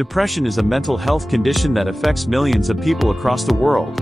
Depression is a mental health condition that affects millions of people across the world.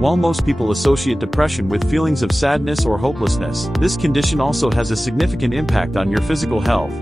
While most people associate depression with feelings of sadness or hopelessness, this condition also has a significant impact on your physical health.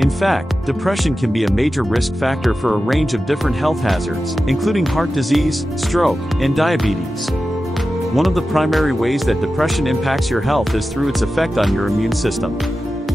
In fact, depression can be a major risk factor for a range of different health hazards, including heart disease, stroke, and diabetes. One of the primary ways that depression impacts your health is through its effect on your immune system.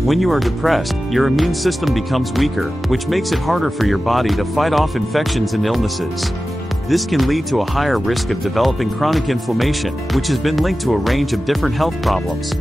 When you are depressed, your immune system becomes weaker, which makes it harder for your body to fight off infections and illnesses. This can lead to a higher risk of developing chronic inflammation, which has been linked to a range of different health problems.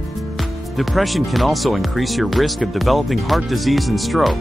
Depression can also increase your risk of developing heart disease and stroke.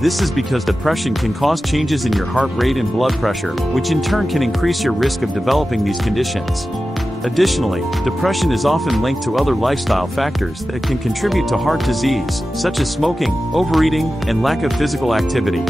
This is because depression can cause changes in your heart rate and blood pressure, which in turn can increase your risk of developing these conditions. Additionally, depression is often linked to other lifestyle factors that can contribute to heart disease, such as smoking, overeating, and lack of physical activity.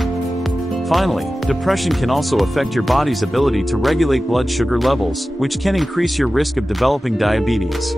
Finally, depression can also affect your body's ability to regulate blood sugar levels, which can increase your risk of developing diabetes.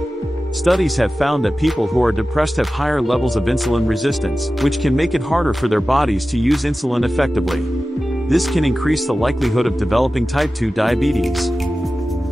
Studies have found that people who are depressed have higher levels of insulin resistance, which can make it harder for their bodies to use insulin effectively. This can increase the likelihood of developing type 2 diabetes.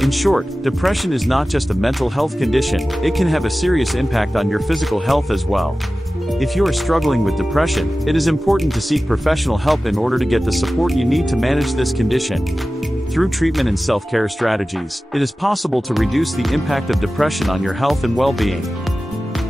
In short, depression is not just a mental health condition, it can have a serious impact on your physical health as well. If you are struggling with depression, it is important to seek professional help in order to get the support you need to manage this condition. Through treatment and self-care strategies, it is possible to reduce the impact of depression on your health and well-being.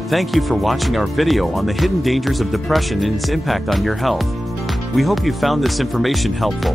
Thank you for watching our video on the hidden dangers of depression and its impact on your health. We hope you found this information helpful.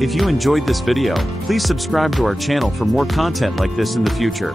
If you enjoyed this video, please subscribe to our channel for more content like this in the future.